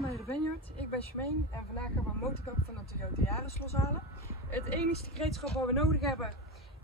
naar de Vineyard. Ik ben Shmeen en vandaag gaan we een motorkap van de Toyota Yaris loshalen. Het enige gereedschap wat we nodig hebben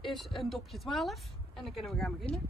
is een dopje 12 en dan kunnen we gaan beginnen.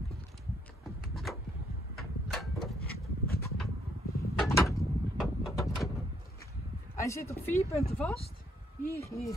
Hij zit op vier punten vast. Hier, hier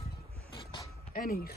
en hier.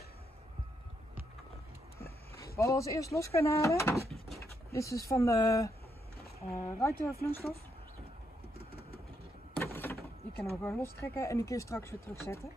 Wat we als eerst los gaan halen, dit is van de uh. Die kunnen we gewoon lostrekken en die je straks weer terugzetten.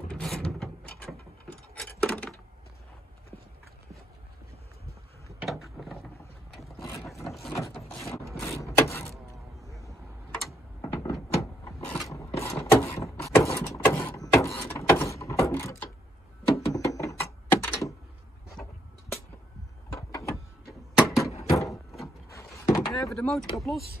We hebben de motorkap los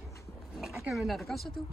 en kunnen we naar de kassa toe.